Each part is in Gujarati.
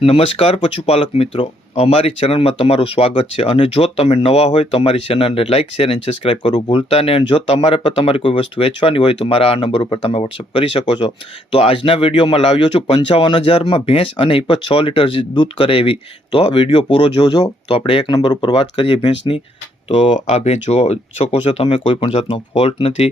નમસ્કાર પશુપાલક મિત્રો. અમારી ચેનલમાં તમારું સ્વાગત છે અને જો તમે નવા હોય તો અમારી ચેનલને લાઇક શેર અને સબસ્ક્રાઇબ કરવું ભૂલતા નહીં. અને જો તમારે પણ તમારી કોઈ વસ્તુ વેચવાની હોય તો મારા આ નંબર ઉપર તમે વોટ્સઅપ કરી શકો છો. તો આજના વિડીયોમાં લાવ્યો છું પંચાવન હજારમાં ભેંસ અને એ પર છ લીટર દૂધ કરે એવી. તો વીડિયો પૂરો જોજો. તો આપણે એક નંબર ઉપર વાત કરીએ ભેંસની. તો આ ભેંસ જો શકો છો તમે. કોઈ પણ જાતનો ફોલ્ટ નથી.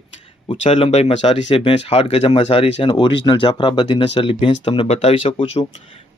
ઊંચાઈ લંબાઈમાં સારી છે, ભેંસ હાડ ગજામાં સારી છે અને ઓરિજિનલ જાફરાબાદી નસલની ભેંસ તમને બતાવી શકું છું.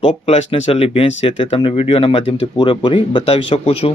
ટોપ ક્લાસ નસલની ભેંસ છે તે તમને વિડીયોના માધ્યમથી પૂરેપૂરી બતાવી શકું છું.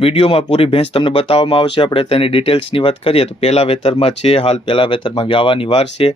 વિડીયોમાં પૂરી ભેંસ તમને બતાવવામાં આવશે. આપણે તેની ડિટેલ્સની વાત કરીએ તો પહેલાં વેતરમાં છે, હાલ પહેલાં વેતરમાં વ્યાવાની વાર છે.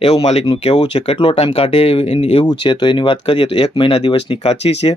એવું માલિકનું કહેવું છે, કેટલો ટાઈમ કાઢે એવું છે તો એની વાત કરીએ તો એક મહિના દિવસની કાચી છે.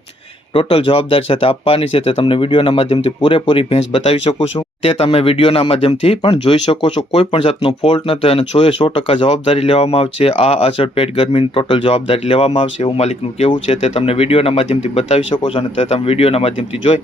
ટોટલ જવાબદાર સાથે આપવાની છે, તે તમને વિડીયોના માધ્યમથી પૂરેપૂરી ભેંસ બતાવી શકું છું. તે તમે વિડીયોના માધ્યમથી પણ જોઈ શકો છો. કોઈ પણ જાતનો ફોલ્ટ નથી અને છોએ સો ટકા જવાબદારી લેવામાં આવશે, આ અચળ પેટ ગરમીની ટોટલ જવાબદારી લેવામાં આવશે એવું માલિકનું કેવું છે. તે તમને વિડીયોના માધ્યમથી બતાવી શકો છો અને તે તમે વિડીયોના માધ્યમથી જોઈ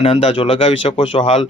અને અંદાજો લગાવી શકો છો. હાલ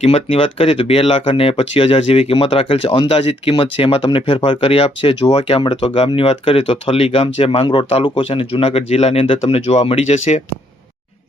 કિંમતની વાત કરીએ તો બે લાખ અને પચીસ હજાર જેવી કિંમત રાખેલ છે. અંદાજિત કિંમત છે, એમાં તમને ફેરફાર કરી આપશે. જોવા ક્યાં મળે તો ગામની વાત કરીએ તો થલી ગામ છે, માંગરોળ તાલુકો છે અને જુનાગઢ જિલ્લાની અંદર તમને જોવા મળી જશે.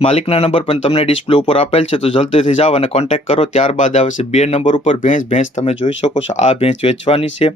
માલિકના નંબર પણ તમને ડિસ્પ્લે ઉપર આપેલ છે, તો જલ્દીથી જાઓ અને કોન્ટેક્ટ કરો. ત્યારબાદ આવે છે બે નંબર ઉપર ભેંસ. ભેંસ તમે જોઈ શકો છો, આ ભેંસ વેચવાની છે.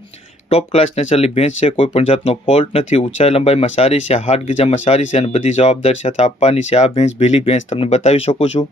ટોપ ક્લાસ નેચરલી ભેંસ છે કોઈ પણ જાતનો ફોલ્ટ નથી. ઊંચાઈ લંબાઈમાં સારી છે, હાથ ગીજામાં સારી છે અને બધી જવાબદારી સાથે આપવાની છે આ ભેંસ, ભીલી ભેંસ. તમને બતાવી શકું છું.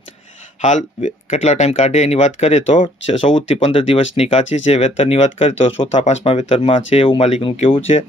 હાલ કેટલા ટાઈમ કાઢે એની વાત કરીએ તો ચૌદથી પંદર દિવસની કાચી છે વેતરની વાત કરીએ તો ચોથા, પાંચમા વેતરમાં છે એવું માલિકનું કેવું છે.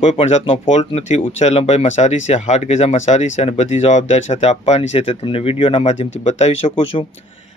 કોઈ પણ જાતનો ફોલ્ટ નથી. ઊંચાઈ લંબાઈમાં સારી છે હાર્ડ ગજામાં સારી છે અને બધી જવાબદારી સાથે આપવાની છે તે તમને વિડીયોના માધ્યમથી બતાવી શકું છું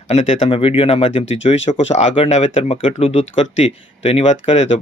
અને તે તમે વિડીયોના માધ્યમથી જોઈ શકો છો. આગળના વેતરમાં કેટલું દૂધ કરતી તો એની વાત કરીએ તો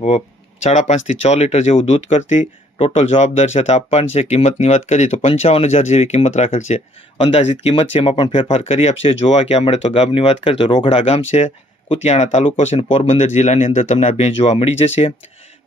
સાડા પાંચથી છ લીટર જેવું દૂધ કરતી. ટોટલ જવાબદારી સાથે આપવાની છે. કિંમતની વાત કરીએ તો પંચાવન હજાર જેવી કિંમત રાખેલ છે. અંદાજિત કિંમત છે, એમાં પણ ફેરફાર કરી આપશે. જોવા ક્યાં મળે તો ગામની વાત કરીએ તો રોઘડા ગામ છે. કુતિયાણા તાલુકો છે અને પોરબંદર જિલ્લાની અંદર તમને આ ભેંસ જોવા મળી જશે.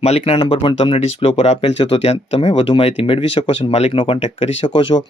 માલિકના નંબર પણ તમને ડિસ્પ્લે ઉપર આપેલ છે, તો ત્યાં તમે વધુ માહિતી મેળવી શકો છો માલિકનો કોન્ટેક્ટ કરી શકો છો.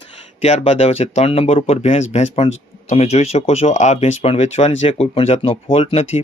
ત્યારબાદ આવે છે, ત્રણ નંબર ઉપર ભેંસ. ભેંસ પણ તમે જોઈ શકો છો, આ ભેંસ પણ વેચવાની છે, કોઈ પણ જાતનો ફોલ્ટ નથી.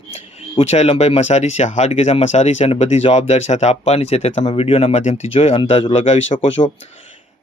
ઊંચાઈ લંબાઈમાં સારી છે, હાડ ગજામાં સારી છે અને બધી જવાબદારી સાથે આપવાની છે, તે તમે વિડીયોના માધ્યમથી જોઈ, અંદાજો લગાવી શકો છો.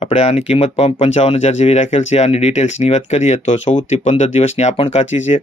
આપણે આની કિંમત પણ પંચાવન હજાર જેવી રાખેલ છે. આની ડિટેલ્સની વાત કરીએ તો ચૌદથી પંદર દિવસની આ પણ કાચી છે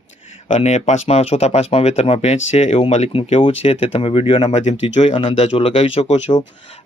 અને પાંચમા, ચોથા, પાંચમા વેતરમાં ભેંસ છે એવું માલિકનું કેવું છે. તે તમે વિડીયોના માધ્યમથી જોઈ અને અંદાજો લગાવી શકો છો.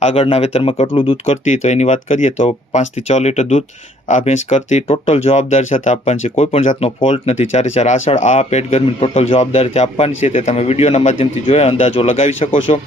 આગળના વેતરમાં કેટલું દૂધ કરતી તો એની વાત કરીએ તો પાંચથી છ લીટર દૂધ આ ભેંસ કરતી ટોટલ જવાબદારી સાથે આપવાની છે. કોઈ પણ જાતનો ફોલ્ટ નથી. ચારે ચાર આસળ આ પેટ ગરમી ટોટલ જવાબદારીથી આપવાની છે. તે તમે વિડીયોના માધ્યમથી જોઈ અંદાજો લગાવી શકો છો.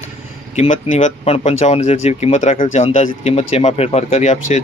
કિંમતની વાત પણ પંચાવન હજાર જેવી કિંમત રાખેલ છે. અંદાજિત કિંમત છે, એમાં ફેરફાર કરી આપશે.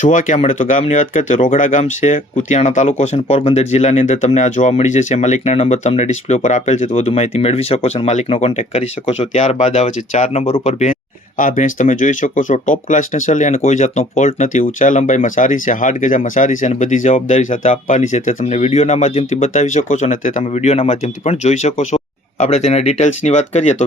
જોવા ક્યાં મળે તો ગામની વાત કરીએ રોગડા ગામ છે, કુતિયાણા તાલુકો છે પોરબંદર જિલ્લાની અંદર તમને આ જોવા મળી જશે. માલિકના નંબર તમને ડિસ્પ્લે ઉપર આપેલ છે, તો વધુ માહિતી મેળવી શકો છો અને માલિકનો કોન્ટેક્ટ કરી શકો છો. ત્યારબાદ આવે છે ચાર નંબર ઉપર ભેંસ. આ ભેંસ તમે જોઈ શકો છો ટોપ ક્લાસ નસલી અને કોઈ જાતનો ફોલ્ટ નથી. ઊંચા લંબાઈમાં સારી છે હાડ ગજામાં સારી છે અને બધી જવાબદારી સાથે આપવાની છે. તે તમને વિડીયોના માધ્યમથી બતાવી શકો છો અને તે તમે વિડીયોના માધ્યમથી પણ જોઈ શકો છો. આપણે તેના ડિટેલ્સની વાત કરીએ તો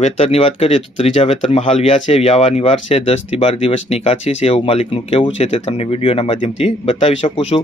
વેતરની વાત કરીએ તો ત્રીજા વેતરમાં હાલ વ્યા છે, વ્યાવાની વાર છે, દસથી બાર દિવસની કાચી છે એવું માલિકનું કેવું છે તે તમને વિડીયોના માધ્યમથી બતાવી શકું છું.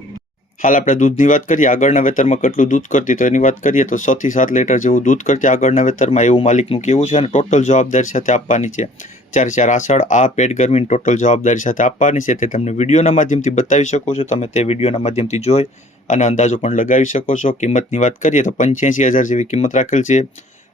હાલ આપણે દૂધની વાત કરીએ, આગળના વેતરમાં કેટલું દૂધ કરતી તો એની વાત કરીએ તો છથી સાત લીટર જેવું દૂધ કરતી આગળના વેતરમાં એવું માલિકનું કેવું છે અને ટોટલ જવાબદારી સાથે આપવાની છે. ચાર ચાર આસળ આ પેટ ગરમીની ટોટલ જવાબદારી સાથે આપવાની છે તે તમને વિડીયોના માધ્યમથી બતાવી શકો છો. તમે તે વિડીયોના માધ્યમથી જોઈ અને અંદાજો પણ લગાવી શકો છો. કિંમતની વાત કરીએ તો પંચ્યાસી હજાર જેવી કિંમત રાખેલ છે.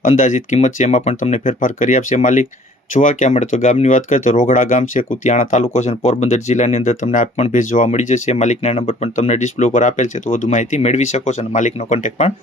અંદાજિત કિંમત છે, એમાં પણ તમને ફેરફાર કરી આપશે માલિક. જોવા ક્યાં મળે તો ગામની વાત કરીએ તો રોગડા ગામ છે, કુતિયાણા તાલુકો છે અને પોરબંદર જિલ્લાની અંદર તમને આ પણ ભેજ જોવા મળી જશે. માલિકના નંબર પણ તમને ડિસ્પ્લે ઉપર આપેલ છે, તો વધુ માહિતી મેળવી શકો છો અને માલિકનો કોન્ટેક્ટ પણ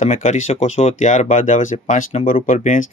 તમે કરી શકો છો. ત્યારબાદ આવે છે પાંચ નંબર ઉપર ભેંસ.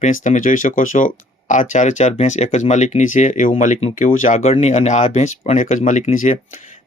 ભેંસ તમે જોઈ શકો છો, આ ચારે ચાર ભેંસ એક જ માલિકની છે, એવું માલિકનું કેવું છે આગળની અને આ ભેંસ પણ એક જ માલિકની છે.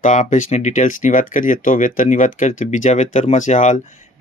તો આ ભેંસની ડિટેલ્સની વાત કરીએ તો વેતરની વાત કરીએ તો બીજા વેતરમાં છે હાલ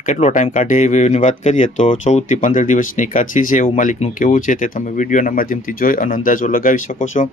કેટલો ટાઈમ કાઢે એની વાત કરીએ તો ચૌદથી પંદર દિવસની કાચી છે એવું માલિકનું કેવું છે. તે તમે વિડીયોના માધ્યમથી જોઈ અને અંદાજો લગાવી શકો છો.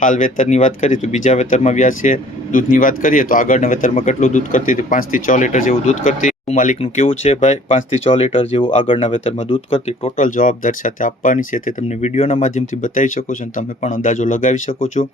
હાલ વેતરની વાત કરીએ તો બીજા વેતરમાં વ્યાજ છે. દૂધની વાત કરીએ તો આગળના વેતરમાં કેટલું દૂધ કરતી હતી? પાંચથી છ લીટર જેવું દૂધ કરતી માલિકનું કેવું છે ભાઈ, પાંચથી છ લીટર જેવું આગળના વેતરમાં દૂધ કરતી. ટોટલ જવાબદારી સાથે આપવાની છે તે તમને વિડીયોના માધ્યમથી બતાવી શકો છો અને તમે પણ અંદાજો લગાવી શકો છો.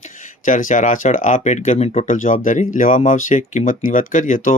ચારે ચાર આછળ આ પેટ ગરમીની ટોટલ જવાબદારી લેવામાં આવશે. કિંમતની વાત કરીએ તો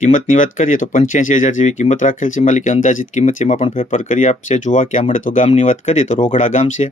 કિંમતની વાત કરીએ તો પંચ્યાસી હજાર જેવી કિંમત રાખેલ છે માલિકે. અંદાજિત કિંમત છે એમાં પણ ફેરફાર કરી આપશે. જોવા કે મળે તો ગામની વાત કરીએ તો રોઘડા ગામ છે.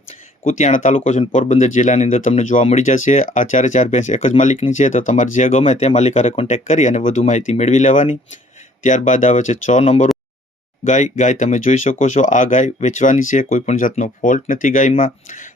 કુતિયાણા તાલુકો છે પોરબંદર જિલ્લાની અંદર તમને જોવા મળી જશે. આ ચારે ચાર ભેંસ એક જ માલિકની છે તો તમારે જે ગમે તે માલિકારે કોન્ટેક્ટ કરી અને વધુ માહિતી મેળવી લેવાની. ત્યારબાદ આવે છે છ નંબર ગાય. ગાય તમે જોઈ શકો છો. આ ગાય વેચવાની છે. કોઈ પણ જાતનો ફોલ્ટ નથી ગાયમાં.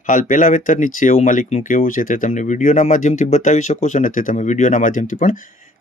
હાલ પહેલા વેતરની છે એવું માલિકનું કેવું છે. તે તમને વિડીયોના માધ્યમથી બતાવી શકો છો અને તે તમે વિડીયોના માધ્યમથી પણ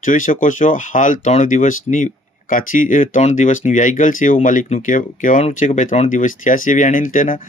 જોઈ શકો છો, હાલ ત્રણ દિવસની કાચી ત્રણ દિવસની વ્યાયગલ છે એવું માલિકનું કહેવ- કહેવાનું છે કે ભાઈ ત્રણ દિવસ થયા છે વ્યાણીને તેના.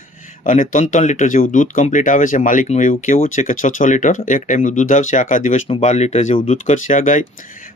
અને ત્રણ ત્રણ લીટર જેવું દૂધ કમ્પ્લીટ આવે છે. માલિકનું એવું કેવું છે કે છ છ લીટર, એક ટાઈમનું દૂધ આવશે, આખા દિવસનું બાર લીટર જેવું દૂધ કરશે આ ગાય.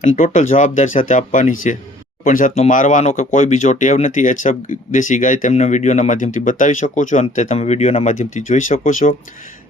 અને ટોટલ જવાબદારી સાથે આપવાની છે. પણ જાતનો મારવાનો કે કોઈ બીજો ટેવ નથી, એ સબ દેશી ગાય તેમના વિડીયોના માધ્યમથી બતાવી શકો છો અને તે તમે વિડીયોના માધ્યમથી જોઈ શકો છો.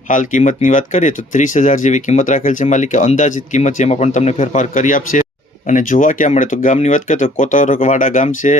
હાલ કિંમતની વાત કરીએ તો ત્રીસ હજાર જેવી કિંમત રાખેલ છે માલિકે. અંદાજિત કિંમત છે એમાં પણ તમને ફેરફાર કરી આપશે. અને જોવા ક્યાં મળે તો ગામની વાત કરીએ તો કોતરવાડા ગામ છે.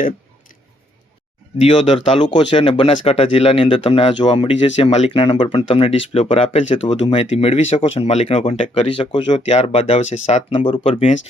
દિયોદર તાલુકો છે અને બનાસકાંઠા જિલ્લાની અંદર તમને આ જોવા મળી જશે. માલિકના નંબર પણ તમને ડિસ્પ્લે ઉપર આપેલ છે, તો વધુ માહિતી મેળવી શકો છો અને માલિકનો કોન્ટેક્ટ કરી શકો છો. ત્યારબાદ આવશે સાત નંબર ઉપર ભેંસ.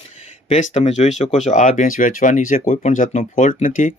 ભેંસ તમે જોઈ શકો છો, આ ભેંસ વેચવાની છે, કોઈ પણ જાતનો ફોલ્ટ નથી.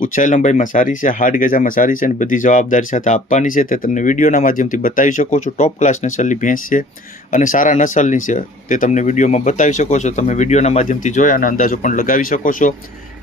ઊંચાઈ લંબાઈમાં સારી છે, હાડ ગજામાં સારી છે અને બધી જવાબદારી સાથે આપવાની છે. તે તમને વિડીયોના માધ્યમથી બતાવી શકો છો. ટોપ ક્લાસ નસલની ભેંસ છે અને સારા નસલની છે. તે તમને વિડીયોમાં બતાવી શકો છો. તમે વિડીયોના માધ્યમથી જોઈ અને અંદાજો પણ લગાવી શકો છો.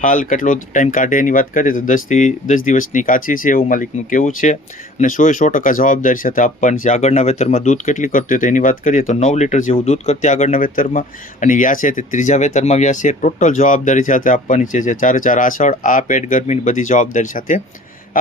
હાલ કેટલો ટાઈમ કાઢે એની વાત કરીએ તો દસથી, દસ દિવસની કાચી છે એવું માલિકનું કેવું છે. અને સો સો ટકા જવાબદારી સાથે આપવાની છે. આગળના વેતરમાં દૂધ કેટલી કરતી હોય તો એની વાત કરીએ તો નવ લીટર જેવું દૂધ કરતી આગળના વેતરમાં. અને વ્યાસે તે ત્રીજા વેતરમાં વ્યાસે ટોટલ જવાબદારી સાથે આપવાની છે જે ચારે ચાર આસળ, આ પેટ ગરમીની બધી જવાબદારી સાથે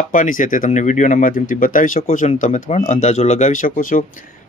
આપવાની છે તે તમને વિડીયોના માધ્યમથી બતાવી શકો છો અને તમે પણ અંદાજો લગાવી શકો છો.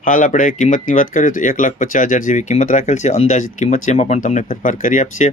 હાલ આપણે કિંમતની વાત કરીએ તો એક લાખ પચાસ હજાર જેવી કિંમત રાખેલ છે. અંદાજિત કિંમત છે એમાં પણ તમને ફેરફાર કરી આપશે.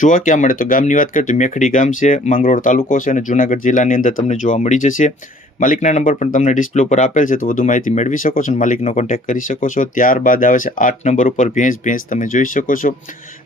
જોવા ક્યાં મળે તો ગામની વાત કરીએ તો મેખડી ગામ છે, માંગરોળ તાલુકો છે અને જુનાગઢ જિલ્લાની અંદર તમને જોવા મળી જશે. માલિકના નંબર પણ તમને ડિસ્પ્લે ઉપર આપેલ છે, તો વધુ માહિતી મેળવી શકો છો અને માલિકનો કોન્ટેક્ટ કરી શકો છો. ત્યારબાદ આવે છે આઠ નંબર ઉપર ભેંસ ભેંસ તમે જોઈ શકો છો.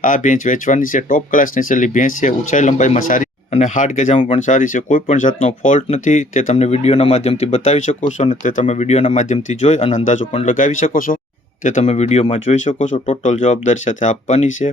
આ ભેંસ વેચવાની છે ટોપ ક્લાસ નેચરલી ભેંસ છે, ઊંચાઈ લંબાઈમાં સારી અને હાડ ગજામાં પણ સારી છે કોઈ પણ જાતનો ફોલ્ટ નથી. તે તમને વિડીયોના માધ્યમથી બતાવી શકો છો અને તે તમે વિડીયોના માધ્યમથી જોઈ અને અંદાજો પણ લગાવી શકો છો. તે તમે વિડીયોમાં જોઈ શકો છો. ટોટલ જવાબદારી સાથે આપવાની છે.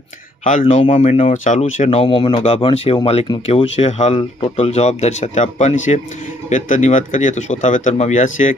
હાલ નવમા મહિનો ચાલુ છે. નવમો મહિનો ગાભણ છે. એવું માલિકનું કેવું છે. હાલ ટોટલ જવાબદારી સાથે આપવાની છે. વેતરની વાત કરીએ તો ચોથા વેતરમાં વ્યાજ છે.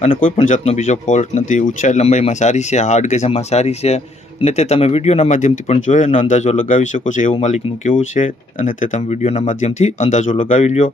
અને કોઈપણ જાતનો બીજો ફોલ્ટ નથી. ઊંચાઈ લંબાઈમાં સારી છે. હાડ ગજામાં સારી છે. અને તે તમે વિડીયોના માધ્યમથી પણ જોઈ અને અંદાજો લગાવી શકો છો. એવું માલિકનું કેવું છે. અને તે તમે વિડીયોના માધ્યમથી અંદાજો લગાવી લ્યો.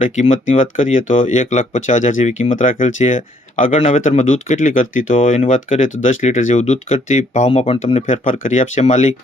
આપણે કિંમતની વાત કરીએ તો એક લાખ પચાસ હજાર જેવી કિંમત રાખેલ છે. આગળના વેતરમાં દૂધ કેટલી કરતી? તો એની વાત કરીએ તો દસ લીટર જેવું દૂધ કરતી. ભાવમાં પણ તમને ફેરફાર કરી આપશે માલિક.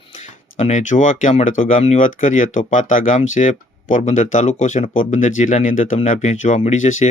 અને જોવા ક્યાં મળે તો ગામની વાત કરીએ તો પાતા ગામ છે, પોરબંદર તાલુકો છે અને પોરબંદર જિલ્લાની અંદર તમને આ ભેંસ જોવા મળી જશે.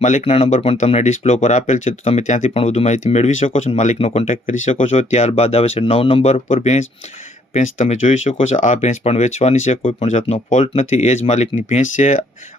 માલિકના નંબર પણ તમને ડિસ્પ્લે ઉપર આપેલ છે, તો તમે ત્યાંથી પણ વધુ માહિતી મેળવી શકો છો માલિકનો કોન્ટેક્ટ કરી શકો છો. ત્યારબાદ આવે છે નવ નંબર પર ભેંસ. ભેંસ તમે જોઈ શકો છો, આ ભેંસ પણ વેચવાની છે, કોઈ પણ જાતનો ફોલ્ટ નથી, એ જ માલિકની ભેંસ છે.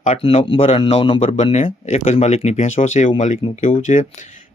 આઠ નંબર અને નવ નંબર બંને એક જ માલિકની ભેંસો છે, એવું માલિકનું કેવું છે,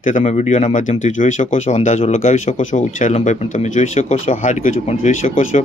તે તમે વિડીયોના માધ્યમથી જોઈ શકો છો, અંદાજો લગાવી શકો છો, ઊંચાઈ લંબાઈ પણ તમે જોઈ શકો છો હાડ ગજુ પણ જોઈ શકો છો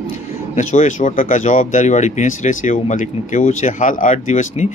અને સો એ સો ટકા જવાબદારીવાળી ભેંસ રહેશે, એવું માલિકનું કેવું છે, હાલ આઠ દિવસની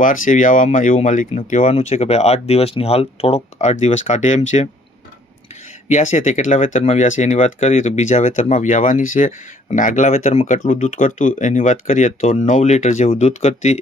વાર સેવી આવવામાં એવું માલિકનું કહેવાનું છે કે ભાઈ આઠ દિવસની હાલ થોડોક આઠ દિવસ કાઢે એમ છે. વ્યાસે તે કેટલા વેતરમાં વ્યાસે એની વાત કરીએ તો બીજા વેતરમાં વ્યાવાની છે અને આગલા વેતરમાં કેટલું દૂધ કરતું એની વાત કરીએ તો નવ લીટર જેવું દૂધ કરતી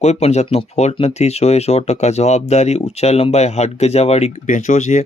કોઈ પણ જાતનો ફોલ્ટ નથી. સો એ સો ટકા જવાબદારી, ઊંચા લંબાઈ હાડ ગજાવાળી ભેંસો છે.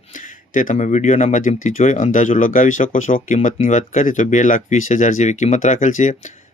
તે તમે વિડીયોના માધ્યમથી જોઈ, અંદાજો લગાવી શકો છો. કિંમતની વાત કરીએ તો બે લાખ વીસ હજાર જેવી કિંમત રાખેલ છે.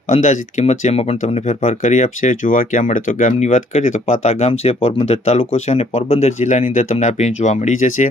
અંદાજિત કિંમત છે એમાં પણ તમને ફેરફાર કરી આપશે. જોવા ક્યાં મળે તો ગામની વાત કરીએ તો પાતા ગામ છે, પોરબંદર તાલુકો છે અને પોરબંદર જિલ્લાની અંદર તમને આ ભેંચ જોવા મળી જશે.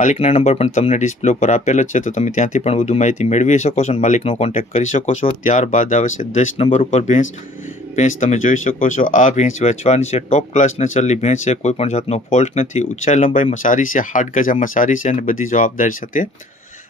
માલિકના નંબર પણ તમને ડિસ્પ્લે ઉપર આપેલો છે, તો તમે ત્યાંથી પણ વધુ માહિતી મેળવી શકો છો અને માલિકનો કોન્ટેક્ટ કરી શકો છો. ત્યારબાદ આવે છે દસ નંબર ઉપર ભેંસ. ભેંસ તમે જોઈ શકો છો, આ ભેંસ વેચવાની છે ટોપ ક્લાસ નેચરલી ભેંસ છે, કોઈ પણ જાતનો ફોલ્ટ નથી. ઊંચાઈ લંબાઈમાં સારી છે હાડ ગજામાં સારી છે અને બધી જવાબદારી સાથે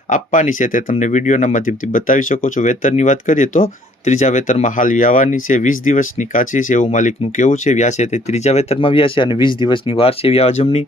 આપવાની છે. તે તમને વિડીયોના માધ્યમથી બતાવી શકો છો. વેતરની વાત કરીએ તો ત્રીજા વેતરમાં હાલ વ્યાવાની છે, વીસ દિવસની કાચી છે, એવું માલિકનું કેવું છે. વ્યાસે તે ત્રીજા વેતરમાં વ્યા છે અને વીસ દિવસની વાર છે વ્યાજમની.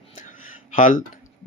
હાલ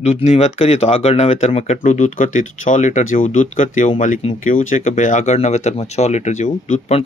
દૂધની વાત કરીએ તો આગળના વેતરમાં કેટલું દૂધ કરતી? તો છ લીટર જેવું દૂધ કરતી. એવું માલિકનું કેવું છે કે ભાઈ, આગળના વેતરમાં છ લીટર જેવું દૂધ પણ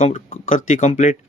કરતી કમ્પ્લીટ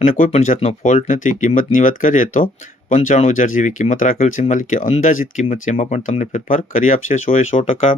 અને કોઈ પણ જાતનો ફોલ્ટ નથી. કિંમતની વાત કરીએ તો પંચાણું હજાર જેવી કિંમત રાખેલ છે માલિકે. અંદાજિત કિંમત છે એમાં પણ તમને ફેરફાર કરી આપશે સો એ સો ટકા.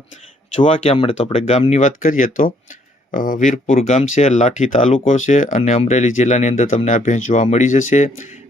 જોવા ક્યાં મળે તો આપણે ગામની વાત કરીએ તો વીરપુર ગામ છે, લાઠી તાલુકો છે અને અમરેલી જિલ્લાની અંદર તમને આ ભેંસ જોવા મળી જશે.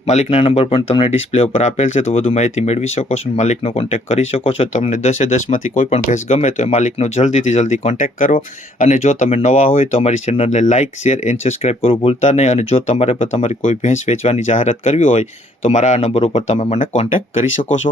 માલિકના નંબર પણ તમને ડિસ્પ્લે ઉપર આપેલ છે, તો વધુ માહિતી મેળવી શકો છો માલિકનો કોન્ટેક્ટ કરી શકો છો. તમને દસે દસમાંથી કોઈ પણ ભેંસ ગમે તો એ માલિકનો જલ્દીથી જલ્દી કોન્ટેક્ટ કરો. અને જો તમે નવા હોય તો અમારી ચેનલને લાઇક શેર એન્ડ સબસ્ક્રાઇબ કરવું ભૂલતા નહીં. અને જો તમારે પણ તમારી કોઈ ભેંસ વેચવાની જાહેરાત કરવી હોય તો મારા આ નંબર ઉપર તમે મને કોન્ટેક્ટ કરી શકો છો.